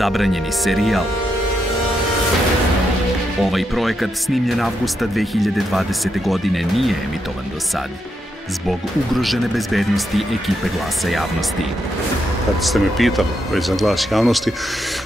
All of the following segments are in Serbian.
zabranjeni serijal. Ovaj projekat snimljen avgusta 2020. godine nije emitovan do sad, zbog ugrožene bezbednosti ekipe glasa javnosti. Kad ste me pitali već za glas javnosti,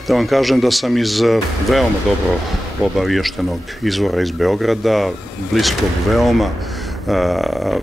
da vam kažem da sam iz eh, veoma dobro obaviještenog izvora iz Beograda, bliskog veoma,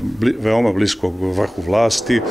bli, veoma bliskog vrhu vlasti,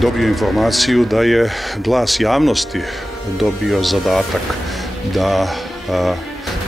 dobio informaciju da je glas javnosti dobio zadatak da a,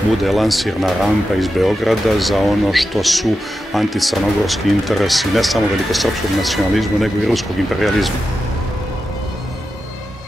bude lansirna rampa iz Beograda za ono što su anticrnogorski interesi ne samo velikosrpskog nacionalizmu, nego i ruskog imperializma.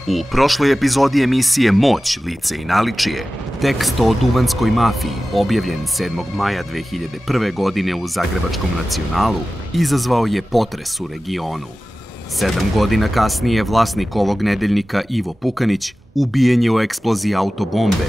U prošloj epizodi emisije Moć, lice i naličije, tekst o duvanskoj mafiji, objavljen 7. maja 2001. godine u Zagrebačkom nacionalu, izazvao je potres u regionu. Sedam godina kasnije vlasnik ovog nedeljnika Ivo Pukanić ubijen je u eksploziji autobombe.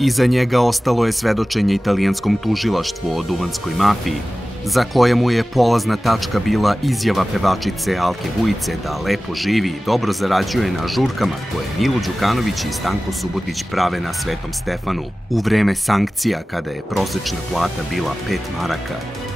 Iza njega ostalo je svedočenje italijanskom tužilaštvu o duvanskoj mafiji, za koje mu je polazna tačka bila izjava pevačice Alke Vujice da lepo živi i dobro zarađuje na žurkama koje Milo Đukanović i Stanko Subotić prave na Svetom Stefanu u vreme sankcija kada je prosečna plata bila 5 maraka.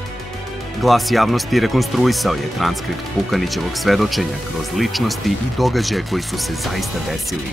Glas javnosti rekonstruisao je transkript Pukanićevog svedočenja kroz ličnosti i događaje koji su se zaista desili.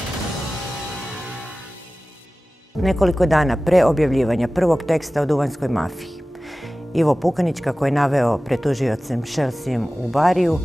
Nekoliko dana pre objavljivanja prvog teksta o duvanskoj mafiji, Ivo Pukanić, kako je naveo pretužiocem Šelsijem u Bariju,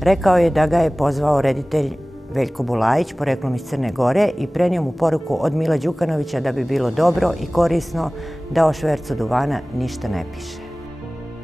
rekao je da ga je pozvao reditelj Veljko Bulajić, poreklom iz Crne Gore, i prenio mu poruku od Mila Đukanovića da bi bilo dobro i korisno da o švercu duvana ništa ne piše.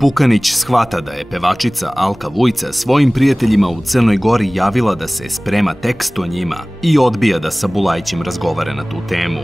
Pukanić shvata da je pevačica Alka Vujca svojim prijateljima u Crnoj Gori javila da se sprema tekst o njima i odbija da sa Bulajićem razgovara na tu temu.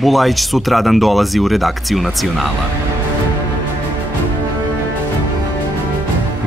Bulajić sutradan dolazi u redakciju Nacionala.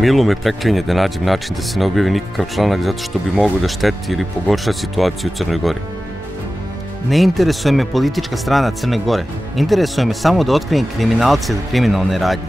Milo me preklinje da nađem način da se ne objavi nikakav članak zato što bi mogao da šteti ili pogorša situaciju u Crnoj Gori. Ne interesuje me politička strana Crne Gore. Interesuje me samo da otkrijem kriminalce ili kriminalne radnje.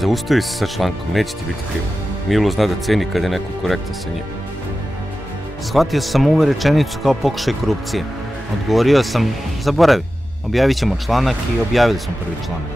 Zaustavi se sa člankom, neće ti biti krivo. Milo zna da ceni kada je neko korektan sa njim. Shvatio sam ovu rečenicu kao pokušaj korupcije. Odgovorio sam, zaboravi, objavit ćemo članak i objavili smo prvi članak.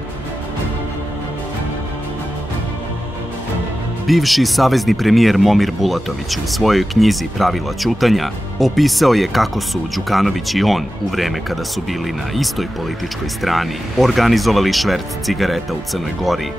Bivši savezni premijer Momir Bulatović u svojoj knjizi Pravila ćutanja opisao je kako su Đukanović i on, u vreme kada su bili na istoj političkoj strani, organizovali šverc cigareta u Crnoj Gori.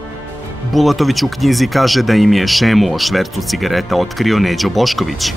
Bulatović u knjizi kaže da im je šemu o švercu cigareta otkrio Neđo Bošković,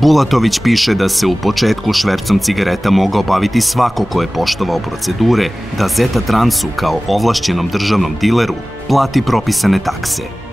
Bulatović piše da se u početku švercom cigareta mogao baviti svako ko je poštovao procedure da Zeta Transu kao ovlašćenom državnom dileru plati propisane takse.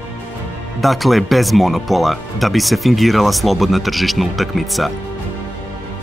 Dakle, bez monopola, da bi se fingirala slobodna tržišna utakmica.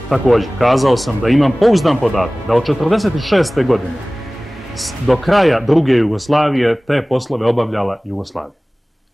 Takođe, kazao sam da imam pouzdan podatak da od 46. godine do kraja druge Jugoslavije te poslove obavljala Jugoslavija.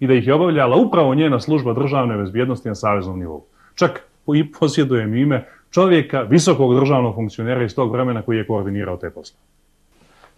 I da ih je obavljala upravo njena služba državne bezbjednosti na saveznom nivou. Čak i posjedujem ime čovjeka, visokog državnog funkcionera iz tog vremena koji je koordinirao te posle.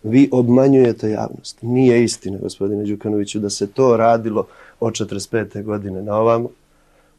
Vi obmanjujete javnost. Nije istina, gospodine Đukanoviću, da se to radilo od 45. godine na ovamo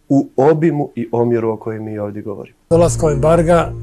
u obimu i omjeru o kojem mi ovdje govorimo. Dolaskom embarga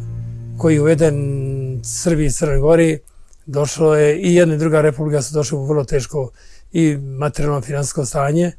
koji je uveden Srbiji i Crnoj Gori, došlo je i jedna i druga republika su došle u vrlo teško i materijalno finansko stanje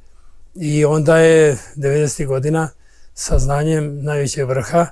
i onda je 90. godina sa znanjem najvećeg vrha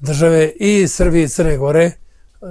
države i Srbije i Crne Gore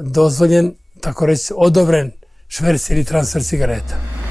dozvoljen, tako reći, odobren šverc ili transfer cigareta.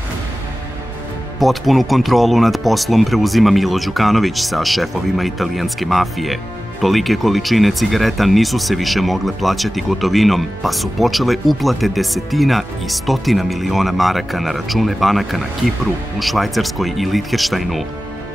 Potpunu kontrolu nad poslom preuzima Milo Đukanović sa šefovima italijanske mafije. Tolike količine cigareta nisu se više mogle plaćati gotovinom, pa su počele uplate desetina i stotina miliona maraka na račune banaka na Kipru, u Švajcarskoj i Liechtensteinu,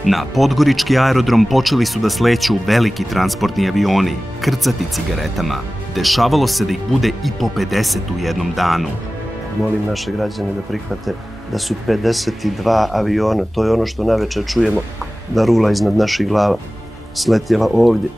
Na Podgorički aerodrom počeli su da sleću veliki transportni avioni, krcati cigaretama. Dešavalo se da ih bude i po 50 u jednom danu. Molim naše građane da prihvate da su 52 aviona, to je ono što naveče čujemo da rula iznad naših glava, sletjela ovdje.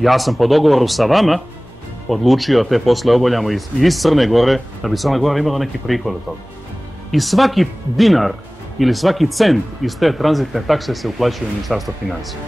Ja sam po dogovoru sa vama odlučio te posle oboljamo iz, iz Crne Gore, da bi Crna Gora imala neki prihod od toga. I svaki dinar ili svaki cent iz te tranzitne takse se uplaćuje u Ministarstvo financija.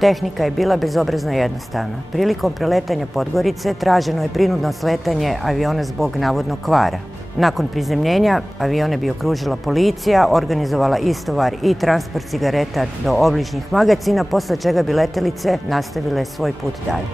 Tehnika je bila bezobrazno jednostavna. Prilikom preletanja Podgorice traženo je prinudno sletanje aviona zbog navodnog kvara. Nakon prizemljenja avione bi okružila policija, organizovala istovar i transport cigareta do obližnjih magacina, posle čega bi letelice nastavile svoj put dalje.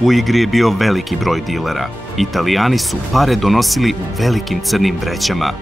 U igri je bio veliki broj dilera. Italijani su pare donosili u velikim crnim vrećama.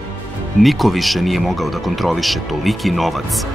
Niko više nije mogao da kontroliše toliki novac.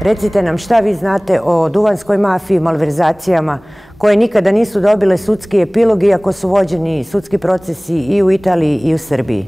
Recite nam šta vi znate o duvanskoj mafiji, malverzacijama koje nikada nisu dobile sudski epilog iako su vođeni sudski procesi i u Italiji i u Srbiji.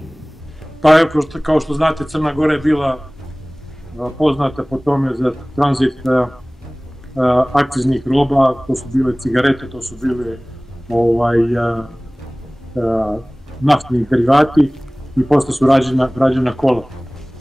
Pa evo, kao što znate, Crna Gora je bila poznata po tome za tranzit akciznih roba, to su bile cigarete, to su bile ovaj, naftni derivati i posle su rađena, rađena kola.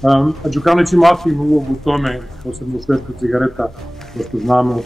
Um, a Đukanović ima aktivnu ulogu u tome, posebno u švetku cigareta, to što znamo uh,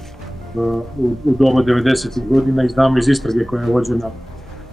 u, u doba 90. godina i znamo iz istrage koja je vođena,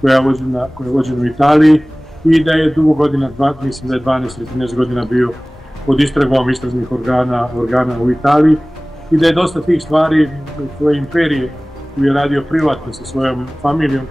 koja je vođena, koja je vođena u Italiji i da je dugo godina, dva, mislim da je 12 ili 13 godina bio pod istragom istražnih organa, organa u Italiji i da je dosta tih stvari svoje imperije koju je radio privatno sa svojom familijom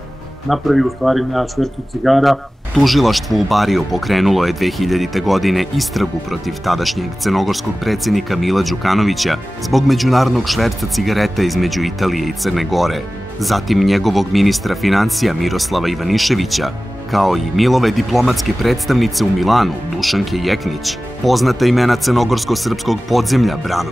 napravio u stvari na švercu cigara Tužilaštvo u Bariju pokrenulo je 2000. godine istragu protiv tadašnjeg crnogorskog predsednika Mila Đukanovića zbog međunarodnog šverca cigareta između Italije i Crne Gore, zatim njegovog ministra financija Miroslava Ivaniševića, kao i Milove diplomatske predstavnice u Milanu Dušanke Jeknić, poznata imena crnogorsko-srpskog podzemlja Brano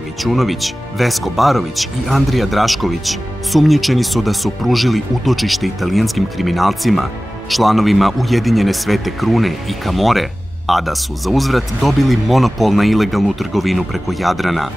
Mićunović, Vesko Barović i Andrija Drašković, sumnjičeni su da su pružili utočište italijanskim kriminalcima članovima Ujedinjene svete krune i Kamore, a da su za uzvrat dobili monopol na ilegalnu trgovinu preko Jadrana.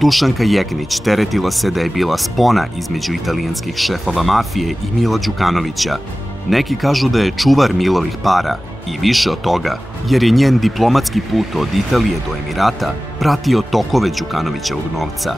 Dušanka Jeknić teretila se da je bila spona između italijanskih šefova mafije i Mila Đukanovića. Neki kažu da je čuvar Milovih para i više od toga, jer je njen diplomatski put od Italije do Emirata pratio tokove Đukanovićevog novca.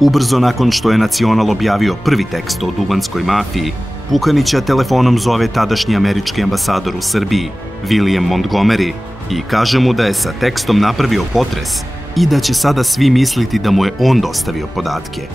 Ubrzo nakon što je Nacional objavio prvi tekst o duvanskoj mafiji, Pukanića telefonom zove tadašnji američki ambasador u Srbiji, William Montgomery, i kaže mu da je sa tekstom napravio potres i da će sada svi misliti da mu je on dostavio podatke.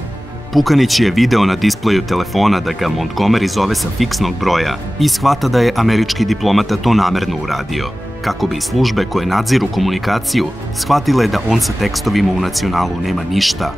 Pukanić je video na displeju telefona da ga Montgomery zove sa fiksnog broja i shvata da je američki diplomata to namerno uradio, kako bi službe koje nadziru komunikaciju shvatile da on sa tekstovima u nacionalu nema ništa,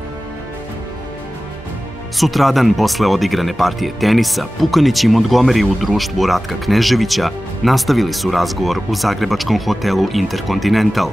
Sutradan, posle odigrane partije tenisa, Pukanić i Montgomery u društvu Ratka Kneževića nastavili su razgovor u zagrebačkom hotelu Intercontinental.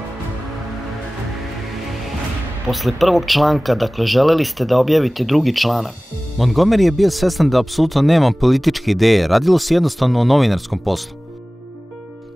Posle prvog članka, dakle, želeli ste da objavite drugi članak. Montgomery je bio svestan da apsolutno nema političke ideje, radilo se jednostavno o novinarskom poslu.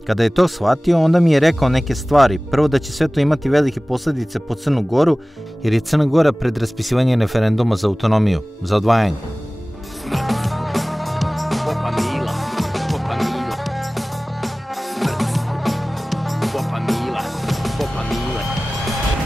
Kada je to shvatio, onda mi je rekao neke stvari. Prvo da će sve to imati velike posledice po Crnu Goru, jer je Crna Gora pred raspisivanje referenduma za autonomiju, za odvajanje.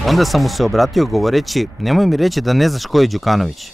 Onda sam mu se obratio govoreći, nemoj mi reći da ne znaš ko je Đukanović.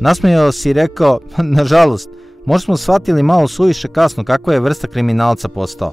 Nasmejao si i rekao, nažalost, Možda smo shvatili malo suviše kasno kakva je vrsta kriminalca postao.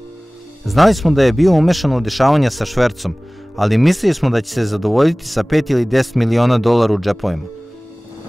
Znali smo da je bio umešan u dešavanja sa švercom, ali mislili smo da će se zadovoljiti sa 5 ili 10 miliona dolara u džepovima.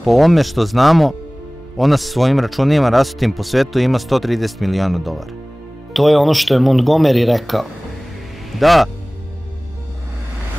Po ovome što znamo, ona sa svojim računima rasutim po svetu ima 130 miliona dolara. To je ono što je Montgomery rekao. Da.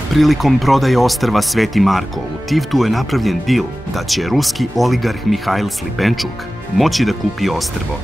Prilikom prodaje ostrva Sveti Marko u Tivtu je napravljen dil da će ruski oligarh Mihajl Slipenčuk moći da kupi ostrvo.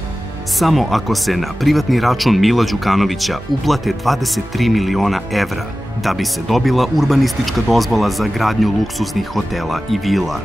Samo ako se na privatni račun Mila Đukanovića uplate 23 miliona evra da bi se dobila urbanistička dozvola za gradnju luksusnih hotela i vila.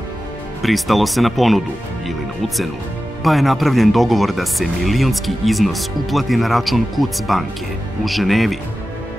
Pristalo se na ponudu ili na ucenu, pa je napravljen dogovor da se milionski iznos uplati na račun Kuc banke u Ženevi.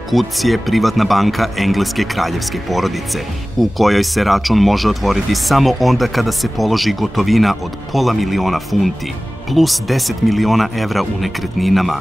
Kuc je privatna banka engleske kraljevske porodice, u kojoj se račun može otvoriti samo onda kada se položi gotovina od pola miliona funti, plus 10 miliona evra u nekretninama.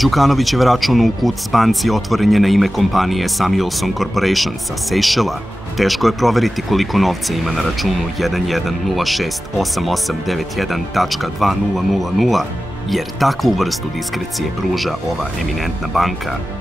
Đukanovićev račun u Kuc banci otvoren je na ime kompanije Samuelson Corporation sa Seychella. Teško je proveriti koliko novca ima na računu 11068891.2000 jer takvu vrstu diskrecije pruža ova eminentna banka.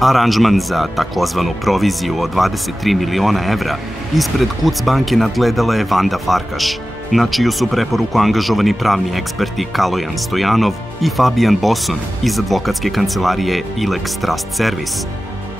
Aranžman za takozvanu proviziju od 23 miliona evra ispred Kuc banke nadgledala je Vanda Farkaš, na čiju su preporuku angažovani pravni eksperti Kalojan Stojanov i Fabijan Boson iz advokatske kancelarije Ilex Trust Service.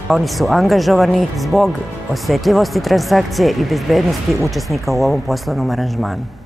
Oni su angažovani zbog osetljivosti transakcije i bezbednosti učesnika u ovom poslovnom aranžmanu.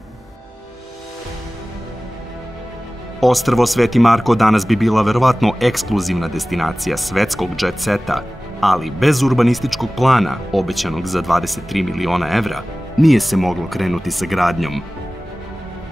Ostrvo Sveti Marko danas bi bila verovatno ekskluzivna destinacija svetskog jet seta, ali bez urbanističkog plana, obećanog za 23 miliona evra, nije se moglo krenuti sa gradnjom.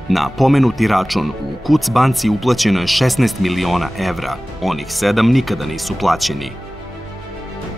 Na pomenuti račun u Kuc banci uplaćeno je 16 miliona evra, onih sedam nikada nisu plaćeni.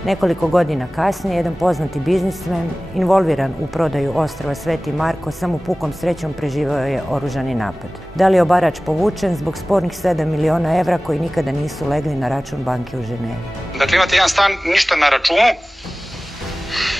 Nekoliko godina kasnije, jedan poznati biznismen, involviran u prodaju ostrava Sveti Marko, samo pukom srećom preživao je oružani napad. Da li je obarač povučen zbog spornih 7 miliona evra koji nikada nisu legli na račun banke u Ženevi? Dakle, imate jedan stan, ništa na računu,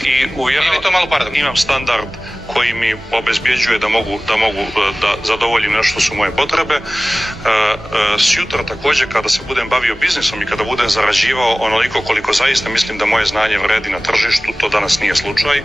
i ujedno to malo paradoks? imam standard koji mi obezbjeđuje da mogu da mogu da zadovoljim nešto su moje potrebe. E, e, sjutra takođe kada se budem bavio biznisom i kada budem zarađivao onoliko koliko zaista mislim da moje znanje vredi na tržištu, to danas nije slučaj.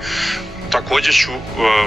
Takođe ću e,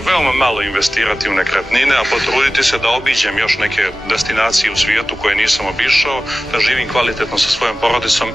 veoma malo investirati u nekretnine, a potruditi se da obiđem još neke destinacije u svijetu koje nisam obišao, da živim kvalitetno sa svojom porodicom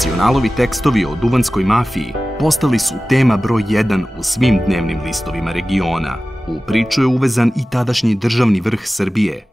Nacionalovi tekstovi o duvanskoj mafiji postali su tema broj 1 u svim dnevnim listovima regiona. U priču je uvezan i tadašnji državni vrh Srbije.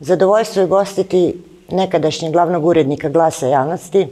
Zadovoljstvo je gostiti nekadašnjeg glavnog urednika glasa javnosti,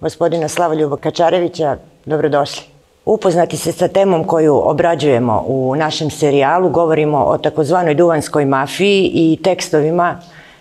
gospodina Slavoljuba Kačarevića. Dobrodošli. Upoznati se sa temom koju obrađujemo u našem serijalu, govorimo o takozvanoj duvanskoj mafiji i tekstovima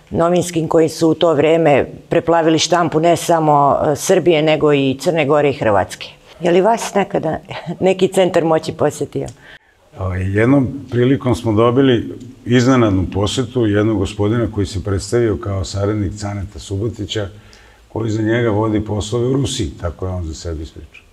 novinskim koji su u to vreme preplavili štampu ne samo e, Srbije, nego i Crne Gore i Hrvatske. Je li vas nekada neki centar moći posjetio? Ovaj, jednom prilikom smo dobili iznenadnu posetu jednog gospodina koji se predstavio kao saradnik Caneta Subotića, koji za njega vodi poslove u Rusiji, tako je on za sebi ispričao.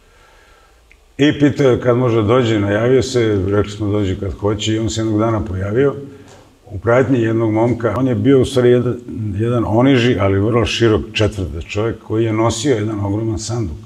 I pitao je kad može da dođe, najavio se, rekli smo dođe kad hoće i on se jednog dana pojavio u pratnji jednog momka. On je bio u stvari jedan, jedan oniži, ali vrlo širok četvrta čovjek koji je nosio jedan ogroman sanduk.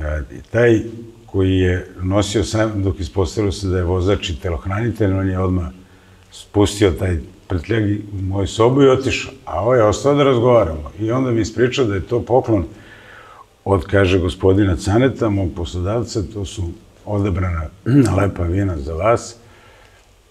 E, I taj koji je nosio sanduk, ispostavilo se da je vozač i telohranitelj, on je odmah spustio taj pretljag u moju sobu i otišao. A ovo je ostao da razgovaramo. I onda mi ispričao da je to poklon od, kaže, gospodina Caneta, mog poslodavca, to su odebrana lepa vina za vas.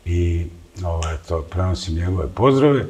I ovaj, to, prenosim njegove pozdrave.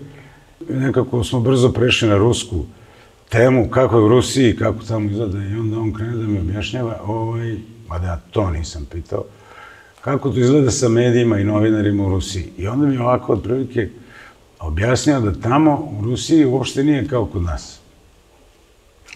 I nekako smo brzo prešli na rusku temu, kako je u Rusiji, kako tamo izgleda, i onda on krene da mi objašnjava, ovaj, mada ja to nisam pitao, kako to izgleda sa medijima i novinarima u Rusiji. I onda mi ovako otprilike objasnio da tamo u Rusiji uopšte nije kao kod nas.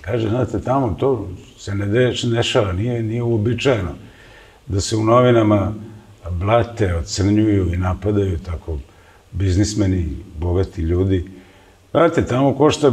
Kaže, znate, tamo to se ne dešava, nije, nije uobičajeno da se u novinama blate, ocrnjuju i napadaju tako biznismeni, bogati ljudi. Znate, tamo košta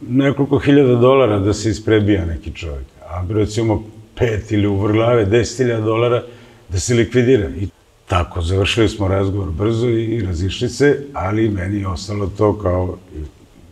nekoliko hiljada dolara da se isprebija neki čovjek, a recimo pet ili u deset hiljada dolara da se likvidira. I tako, završili smo razgovor brzo i razišli se, ali meni je ostalo to kao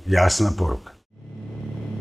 jasna poruka.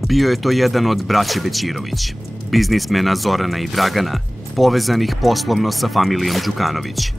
Bio je to jedan od braće Bećirović, biznismena Zorana i Dragana, povezanih poslovno sa familijom Đukanović.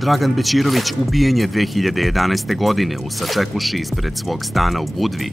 Dragan Bećirović ubijen je 2011. godine u Sačekuši ispred svog stana u Budvi.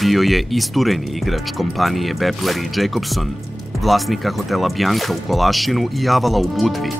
Bio je istureni igrač kompanije Bepler i Jacobson, vlasnika hotela Bjanka u Kolašinu i Avala u Budvi.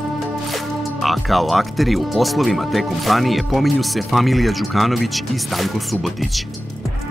A kao akteri u poslovima te kompanije pominju se familija Đukanović i Stanko Subotić.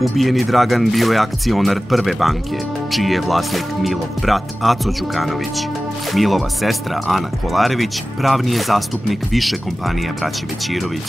Ubijeni Dragan bio je akcionar prve banke, čiji je vlasnik Milov brat Aco Đukanović. Milova sestra Ana Kolarević pravni je zastupnik više kompanija braće Većirović.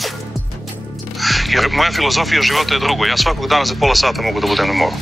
Jer moja filozofija života je drugo. Ja svakog dana za pola sata mogu da budem na moru.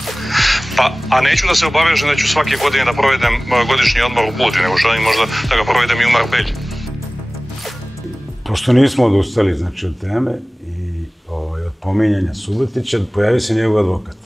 Pa, a neću da se obavežem da ću svake godine da provedem e, godišnji odmor u Budvi, nego želim možda da ga provedem i u Marbelji. Pošto nismo odustali znači, od teme pominjanja Subotića, pojavio se njegov advokat.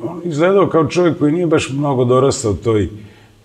on izgledao kao čovjek koji nije baš mnogo dorastao toj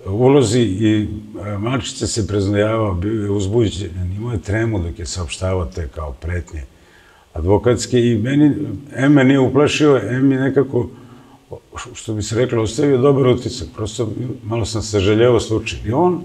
ulozi i e, Malčica se preznojavao, bio je uzbuđen, imao je tremu dok je saopštavao te kao pretnje advokatske i meni, M me nije uplašio, M mi nekako, što bi se reklo, ostavio dobar utisak, prosto malo sam se željeo slučaj. I on,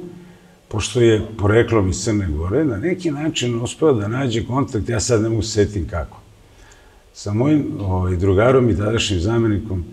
pošto je poreklom iz Crne Gore, na neki način uspeo da nađe kontakt, ja sad ne mogu setim kako, sa mojim ovaj, drugarom i tadašnjim zamenikom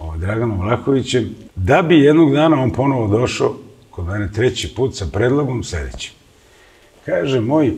ovaj, Draganom Vlahovićem, da bi jednog dana on ponovo došao kod mene treći put sa predlogom sledećim. Kaže, moj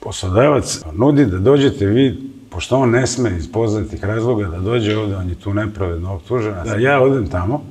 poslodavac nudi da dođete vi, pošto on ne sme iz poznatih razloga da dođe ovde, on je tu nepravedno optužen, da ja odem tamo,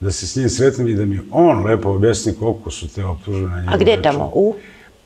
da se s njim sretnem i da mi on lepo objasni koliko su te optužene na njegov A gde tamo? U?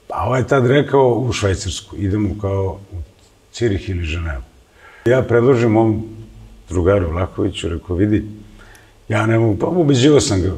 Pa ovaj je tad rekao u Švajcarsku, idemo kao u Cirih ili Ženevu. Ja predložim mom drugaru Vlakoviću, rekao, vidi, ja ne mogu, pa ubeđivo sam ga,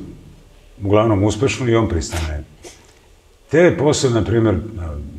uglavnom uspešno i on pristane. Te posle, na primjer,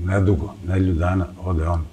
nedugo, nedlju dana, ode on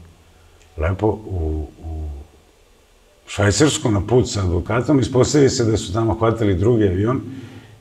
lepo u, u Švajcarsku na put sa advokatom, ispostavi se da su tamo hvatali drugi avion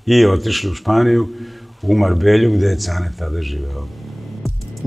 i otišli u Španiju, u Marbelju, gde je Cane tada živeo.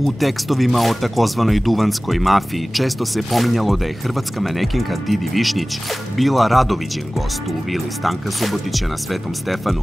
U tekstovima o takozvanoj duvanskoj mafiji često se pominjalo da je hrvatska manekinka Didi Višnjić bila radoviđen gost u vili Stanka Subotića na Svetom Stefanu,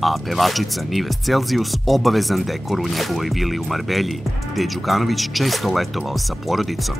a pevačica Nives Celzijus obavezan dekor u njegovoj vili u Marbelji, gde je Đukanović često letovao sa porodicom.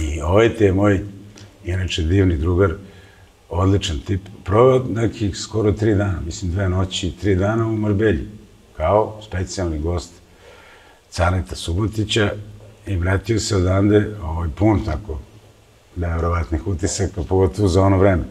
I ovaj te moj, inače divni drugar, odličan tip, proveo nekih skoro tri dana, mislim dve noći i tri dana u Marbelji, kao specijalni gost Caneta Subotića i vratio se odande ovaj, pun tako nevrovatnih utisaka, pogotovo za ono vreme.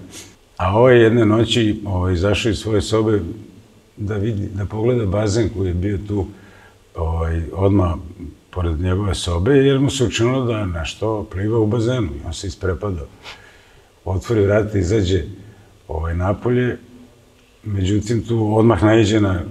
A ovo je jedne noći ovaj, izašao iz svoje sobe da vidi, da pogleda bazen koji je bio tu ovaj, odmah pored njegove sobe, jer mu se učinilo da nešto pliva u bazenu i on se isprepadao. Otvori vrata, izađe ovaj, napolje, međutim tu odmah najđe na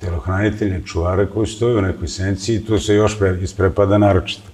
telohranitelje, čuvare koji stoju u nekoj senci i tu se još pre, isprepada naročito.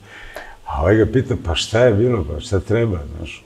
A ovaj ga pita, pa šta je bilo, pa šta treba, znaš?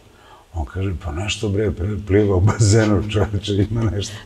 On kaže, pa nešto bre, pliva u bazenu, čovječe, ima nešto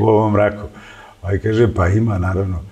u ovom mraku. Ovaj kaže, pa ima, naravno.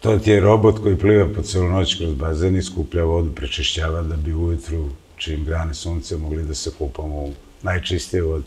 To ti je robot koji pliva po celu noć kroz bazen i skuplja vodu, prečišćava da bi ujutru, čim grane sunce, mogli da se kupamo u najčistije vode.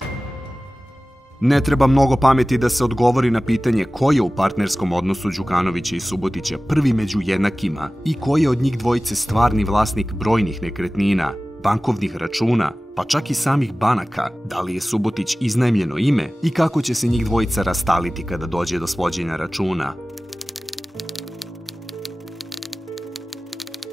Ne treba mnogo pameti da se odgovori na pitanje ko je u partnerskom odnosu Đukanovića i Subotića prvi među jednakima i ko je od njih dvojice stvarni vlasnik brojnih nekretnina, bankovnih računa, pa čak i samih banaka, da li je Subotić iznajmljeno ime i kako će se njih dvojica rastaliti kada dođe do svođenja računa.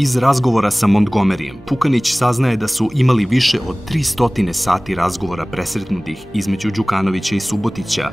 Iz razgovora sa Montgomerijem, Pukanić saznaje da su imali više od 300 sati razgovora presretnutih između Đukanovića i Subotića.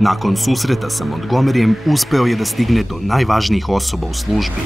Nakon susreta sa Montgomerijem uspeo je da stigne do najvažnijih osoba u službi.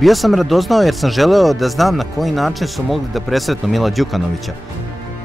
Bio sam radoznao jer sam želeo da znam na koji način su mogli da presretnu Mila Đukanovića.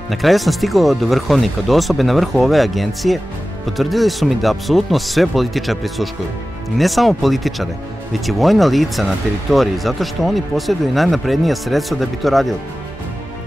Na kraju sam stigao do vrhovnika, do osobe na vrhu ove agencije, potvrdili su mi da apsolutno sve političare prisluškuju. I ne samo političare, već i vojna lica na teritoriji, zato što oni posjeduju najnaprednija sredstva da bi to radili.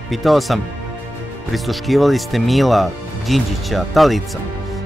Pitao sam, prisluškivali ste Mila, Đinđića, ta lica.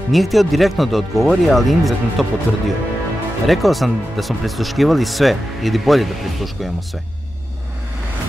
Nije htio direktno da odgovori, ali indirektno to potvrdio. Rekao sam da smo prisluškivali sve, ili bolje da prisluškujemo sve.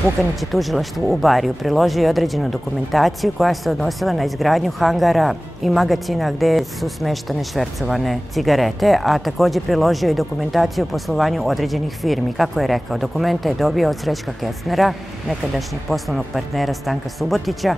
Vukanić je tužilaštvu u Bariju priložio određenu dokumentaciju koja se odnosila na izgradnju hangara i magacina gde su smeštane švercovane cigarete, a takođe priložio i dokumentaciju o poslovanju određenih firmi. Kako je rekao, dokumenta je dobio od Srećka Kesnera, nekadašnjeg poslovnog partnera Stanka Subotića.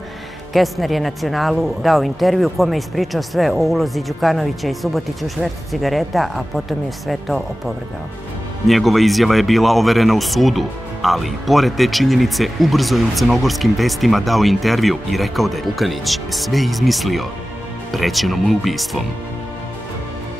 Kesner je nacionalu dao intervju u kome je ispričao sve o ulozi Đukanovića i Subotića u švercu cigareta, a potom je sve to opovrgao. Njegova izjava je bila overena u sudu, ali i pored te činjenice ubrzo je u crnogorskim vestima dao intervju i rekao da je Vukanić sve izmislio prećenom ubijstvom.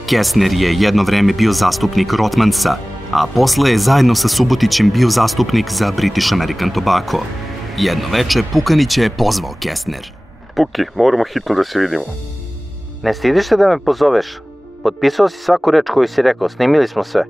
Kessner je jedno vreme bio zastupnik Rotmansa, a posle je zajedno sa Subotićem bio zastupnik za British American Tobacco. Jedno veče Pukanić je pozvao Kessner. Puki, moramo hitno da se vidimo. Ne stidiš se da me pozoveš? Potpisao si svaku reč koju si rekao, snimili smo sve.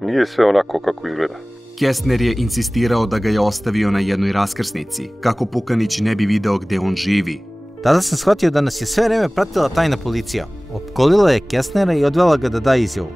Nije sve onako kako izgleda. Kestner je insistirao da ga je ostavio na jednoj raskrsnici, kako Pukanić ne bi video gde on živi. Tada sam shvatio da nas je sve vreme pratila tajna policija. Opkolila je Kestnera i odvela ga da da izjavu.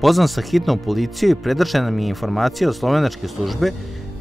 Pozvan sa hitnom policiju i predržena mi je informacija od slovenačke službe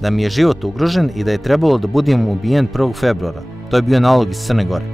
da mi je život ugrožen i da je trebalo da budem ubijen 1. februara. To je bio nalog iz Crne Gore.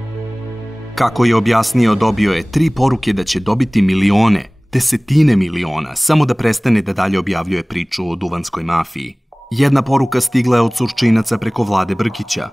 Kako je objasnio, dobio je tri poruke da će dobiti milione, desetine miliona, samo da prestane da dalje objavljuje priču o duvanskoj mafiji. Jedna poruka stigla je od Surčinaca preko Vlade Brkića,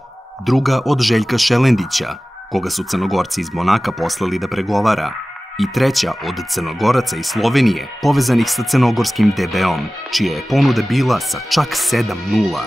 druga od Željka Šelendića, koga su crnogorci iz Monaka poslali da pregovara, i treća od crnogoraca iz Slovenije, povezanih sa crnogorskim DB-om, čija je ponuda bila sa čak 7-0.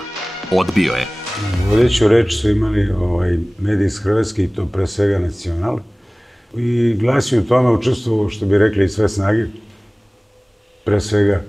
Odbio je. Vodeću reč su imali ovaj, mediji iz Hrvatske i to pre svega nacional. I glasi u tome učestvovao, što bi rekli, i sve snage. Pre svega,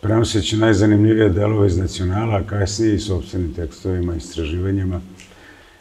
prenoseći najzanimljivije delove iz nacionala, a kasnije i sobstvenim tekstovima, istraživanjima.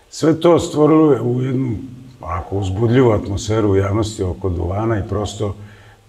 Sve to stvorilo je u jednu ako uzbudljivu atmosferu u javnosti oko duvana i prosto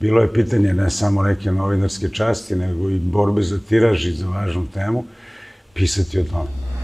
bilo je pitanje ne samo neke novinarske časti, nego i borbe za tiraž i za važnu temu, pisati o tome.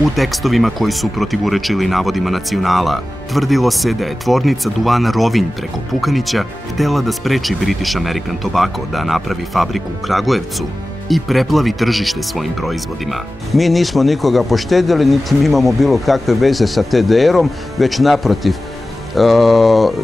U tekstovima koji su protivurečili navodima nacionala, tvrdilo se da je tvornica duvana Rovinj preko Pukanića htela da spreči British American Tobacco da napravi fabriku u Kragujevcu i preplavi tržište svojim proizvodima. Mi nismo nikoga poštedili, niti mi imamo bilo kakve veze sa TDR-om, već naprotiv, e,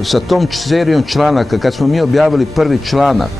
sa tom serijom članaka, kad smo mi objavili prvi članak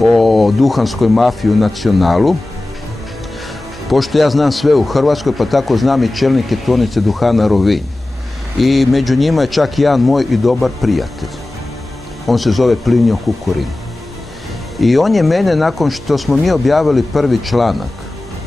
o duhanskoj mafiji u nacionalu, pošto ja znam sve u Hrvatskoj, pa tako znam i čelnike tvornice Duhana Rovinj. I među njima je čak jedan moj i dobar prijatelj. On se zove Plinio Kukurin. I on je mene, nakon što smo mi objavili prvi članak,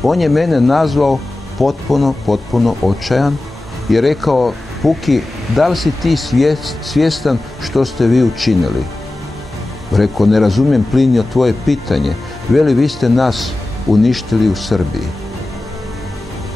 on je mene nazvao potpuno, potpuno očajan i rekao, Puki, da li si ti svjestan što ste vi učinili? Rekao, ne razumijem plinio tvoje pitanje. Veli, vi ste nas uništili u Srbiji.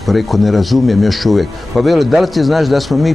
Rekao, ne razumijem još uvijek. Pa veli, da li ti znaš da smo mi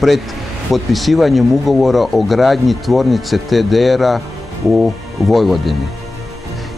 pred potpisivanjem ugovora o gradnji tvornice TDR-a u Vojvodini.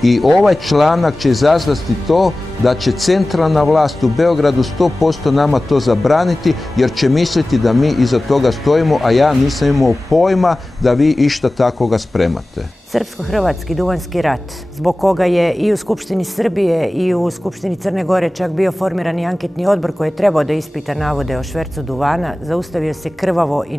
I ovaj članak će izazvati to da će centralna vlast u Beogradu 100% nama to zabraniti jer će misliti da mi iza toga stojimo, a ja nisam imao pojma da vi išta takoga spremate. Srpsko-hrvatski duvanski rat, zbog koga je i u Skupštini Srbije i u Skupštini Crne Gore čak bio formiran i anketni odbor koji je trebao da ispita navode o švercu duvana, zaustavio se krvavo i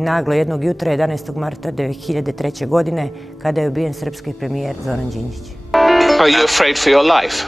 naglo jednog jutra 11. marta 2003. godine kada je ubijen srpski premijer Zoran Đinđić. Are you afraid for your life?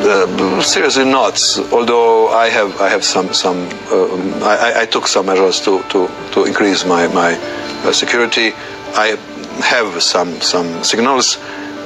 Uh, seriously not. Although I have I have some some uh, I, I took some measures to to to increase my my uh, security. I have some some signals.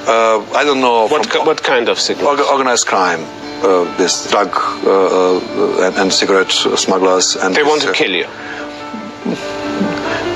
Uh, I don't know. What, what kind of signals? Organized crime. Uh, this drug uh, uh, and, and, cigarette smugglers. And they want to kill you.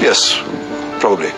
Yes, probably.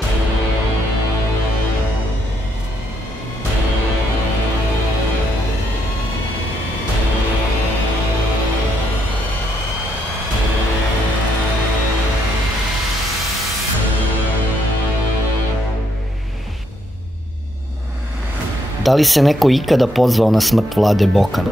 Da li se neko ikada pozvao na smrt vlade Bokana?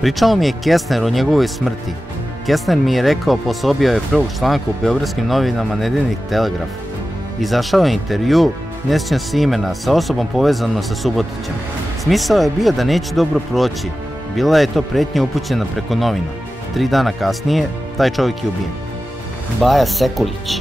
Pričao mi je Kesner o njegovoj smrti. Kesner mi je rekao posle objave prvog članka u Beogradskim novinama Nedeljnih telegraf. Izašao je intervju, ne sjećam se imena, sa osobom povezanom sa Subotićem. Smisao je bio da neće dobro proći. Bila je to pretnja upućena preko novina. Tri dana kasnije, taj čovjek je ubijen. Baja Sekulić.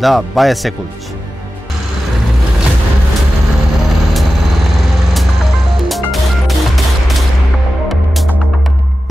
Da, Baja Sekulić.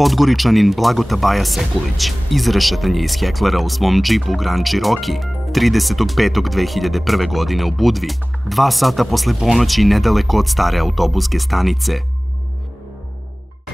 Podgoričanin Blagota Baja Sekulić izrešetan je iz Heklera u svom džipu Grand Cherokee 35.2001. godine u Budvi, dva sata posle ponoći nedaleko od stare autobuske stanice.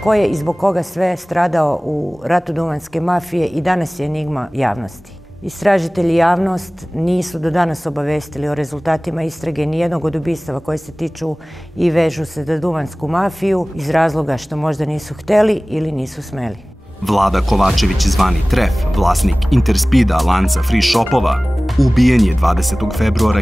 Ko je i zbog koga sve stradao u ratu duvanske mafije i danas je enigma javnosti. Istražitelji javnost nisu do danas obavestili o rezultatima istrage nijednog od ubistava koje se tiču i vežu se za duvansku mafiju iz razloga što možda nisu hteli ili nisu smeli. Vlada Kovačević zvani Tref, vlasnik Interspida lanca free shopova, ubijen je 20. februara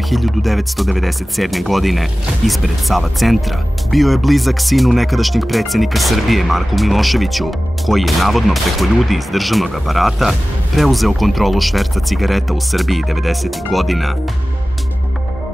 1997. godine ispred Sava centra Bio je blizak sinu nekadašnjeg predsjednika Srbije Marku Miloševiću, koji je navodno preko ljudi iz državnog aparata preuzeo kontrolu šverca cigareta u Srbiji 90. godina.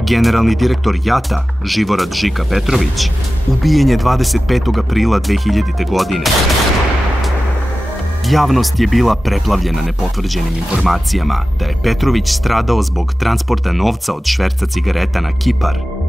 Generalni direktor JATA, Živorad Žika Petrović, ubijen je 25. aprila 2000. godine. Javnost je bila preplavljena nepotvrđenim informacijama da je Petrović stradao zbog transporta novca od šverca cigareta na Kipar.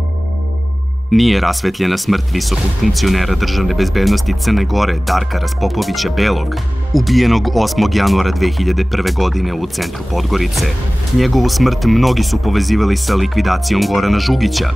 Nije rasvetljena smrt visokog funkcionera državne bezbednosti Crne Gore Darka Raspopovića Belog, ubijenog 8. januara 2001. godine u centru Podgorice. Njegovu smrt mnogi su povezivali sa likvidacijom Gorana Žugića,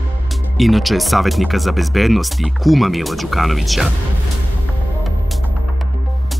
inače savjetnika za bezbednost i kuma Mila Đukanovića.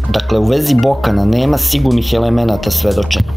Dakle, u vezi Bokana nema sigurnih elemenata svedočenja.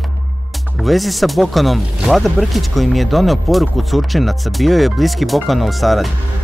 U vezi sa Bokanom, Vlada Brkić koji mi je doneo poruku Curčinaca bio je bliski Bokanov saradnik.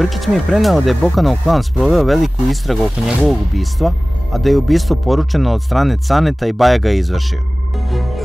Brkić mi je preneo da je Bokanov klan sproveo veliku istragu oko njegovog ubistva, a da je ubistvo poručeno od strane Caneta i Baja ga izvršio.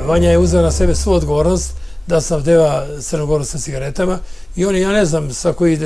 Vanja je uzeo na sebe svu odgovornost da snabdeva Crnogoru sa cigaretama i oni, ja ne znam sa kojih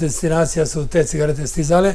destinacija su te cigarete stizale,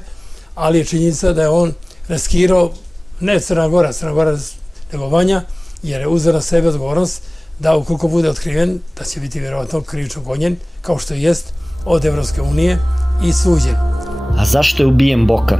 ali je činjenica da je on riskirao ne Crna Gora, Crna Gora nego Vanja, jer je uzeo na sebe odgovornost da ukoliko bude otkriven, da će biti vjerovatno krivično gonjen, kao što jest od Evropske unije i suđen. A zašto je ubijen Bokan?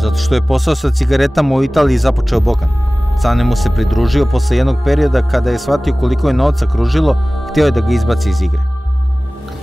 Zato što je posao sa cigaretama u Italiji započeo Bokan. Cane mu se pridružio posle jednog perioda kada je shvatio koliko je novca kružilo, htio je da ga izbaci iz igre.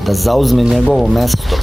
Da zauzme njegovo mesto?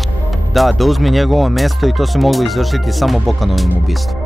Da, da uzme njegovo mesto i to se moglo izvršiti samo Bokanovim ubistvom.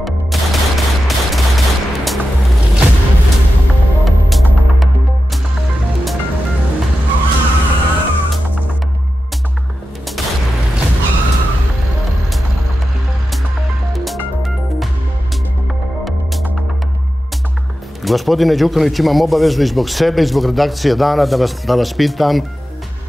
Gospodine Đukanović, imam obavezu i zbog sebe i zbog redakcije dana da vas, da vas pitam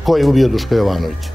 ko je ubio Duška Jovanovića?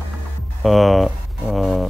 A, a...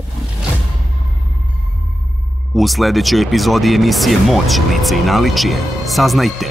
U sledećoj epizodi emisije Moć, lice i naličije saznajte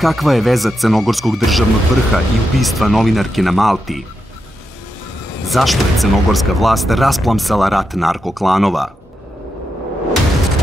kakva je veza crnogorskog državnog vrha i ubistva novinarke na Malti. Zašto je crnogorska vlast rasplamsala rat narkoklanova?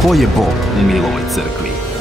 Ko je Bog u Milovoj crkvi?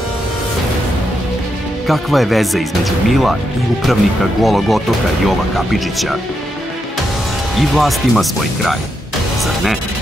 Kakva je veza između Mila i upravnika Golog otoka Jova Kapidžića. I vlast ima svoj kraj, zar ne?